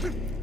Hmph!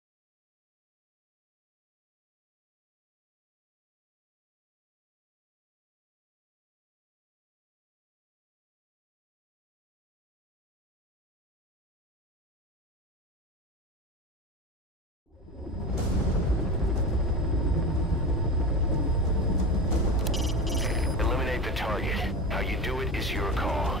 How you do it is your call.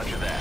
Roger that.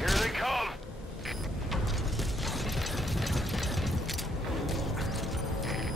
Here they come!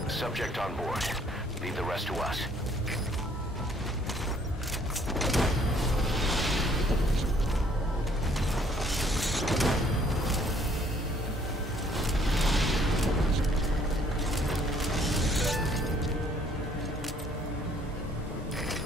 Subject on board. Leave the rest to us.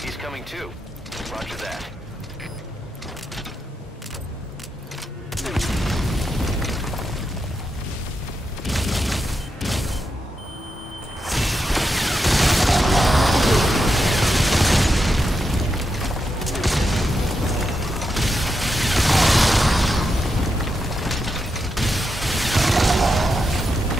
He's coming too. Roger that.